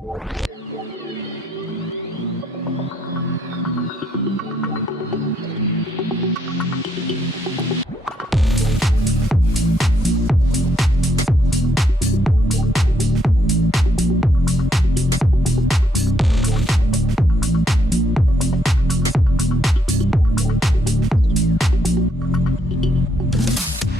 กา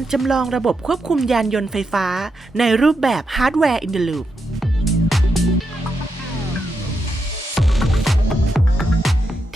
รจำลองระบบควบคุมยานยนต์ไฟฟ้าในรูปแบบ Hardware in the Loop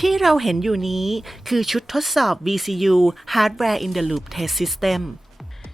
ที่เราเห็นอยู่นี้คือชุดทดสอบ VCU Hardware in the Loop Test System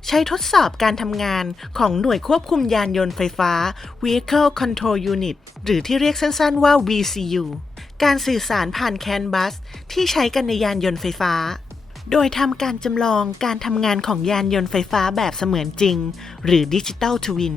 ใช้ทดสอบการทำงานของหน่วยควบคุมยานยนต์ไฟฟ้า Vehicle Control Unit หรือที่เรียกสั้นๆว่า VCU การสื่อสารผ่านแคนบัสที่ใช้กันในยานยนต์ไฟฟ้า โดยทำการจำลองการทำงานของยานยนต์ไฟฟ้าแบบเสมือนจริง หรือดิจิตอลทวิน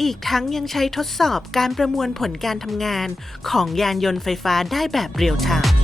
อีกทั้งยังใช้ทดสอบการประมวลผลการทำงานของยานยนต์ไฟฟ้าได้แบบเรียลไทม์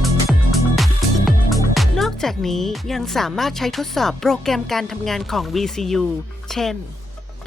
จากนี้ยังสามารถใช้ทดสอบโปรแกรมการทำงานของ VCU เช่น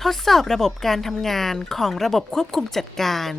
ทดสอบระบบการทำงานของระบบควบคุมจัดการ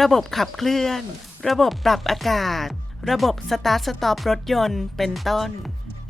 ระบบขับเคลื่อน ระบบปรับอากาศ ระบบสตาร์ทสต็อปรถยนต์ เป็นต้น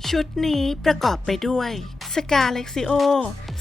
ชุดนี้ประกอบไปด้วย s c a l e x i o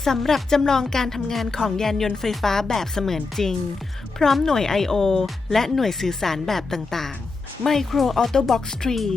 สำหรับจำลองการทำงานของยานยนต์ไฟฟ้าแบบเสมือนจริง พร้อมหน่วย I/O และหน่วยสื่อสารแบบต่างๆ Micro Auto Box Tree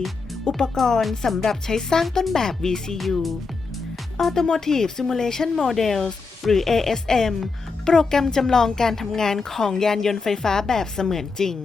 อุปกรณ์สำหรับใช้สร้างต้นแบบ VCU Automotive Simulation Models หรือ ASM โปรแกรมจำลองการทำงานของยานยนต์ไฟฟ้าแบบเสมือนจริง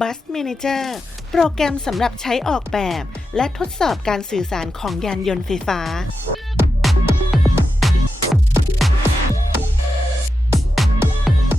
Bus Manager โปรแกรมสำหรับใช้ออกแบบ และทดสอบการสื่อสารของยานยนต์ไฟฟ้า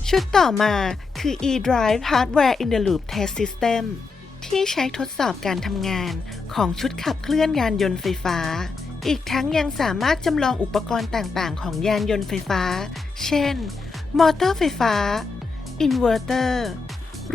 ชุดต่อมาคือ eDrive Hardware in the Loop Test System ที่ใช้ทดสอบการทำงานของชุดขับเคลื่อนยานยนต์ไฟฟ้า อีกทั้งยังสามารถจำลองอุปกรณ์ต่างๆ ของยานยนต์ไฟฟ้า เช่น มอเตอร์ไฟฟ้า อินเวอร์เตอร์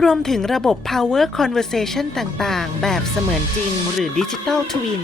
รวมถึงระบบ Power Conversation ต่างๆ แบบเสมือนจริงหรือ Digital Twin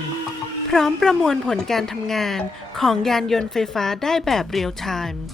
พร้อมประมวลผลการทำงานของยานยนต์ไฟฟ้าได้แบบเรียลไทม์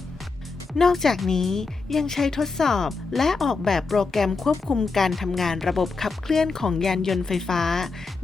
นอกจากนี้ยังใช้ทดสอบและออกแบบโปรแกรมควบคุมการทำงานระบบขับเคลื่อนของยานยนต์ไฟฟ้า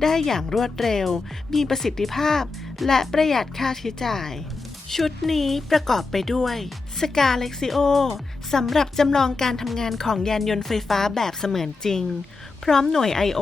ได้อย่างรวดเร็ว มีประสิทธิภาพ และประหยัดค่าใช้จ่าย ชุดนี้ประกอบไปด้วย s c a l e x i o สำหรับจำลองการทำงานของยานยนต์ไฟฟ้าแบบเสมือนจริง พร้อมหน่วย I/O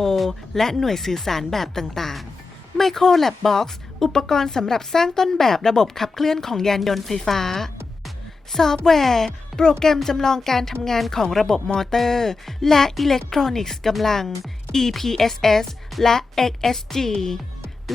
และหน่วยสื่อสารแบบต่างๆ Micro Lab Box อุปกรณ์สำหรับสร้างต้นแบบระบบขับเคลื่อนของยานยนต์ไฟฟ้า ซอฟต์แวร์ โปรแกรมจำลองการทำงานของระบบมอเตอร์ และอิเล็กทรอนิกส์กำลัง EPSS และ XSG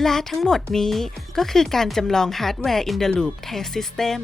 และทั้งหมดนี้ก็คือการจำลองฮาร์ดแวร์ in the Loop Test System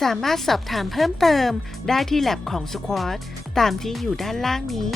สามารถสอบถามเพิ่มเติมได้ที่ Lab ของ Squad ตามที่อยู่ด้านล่างนี้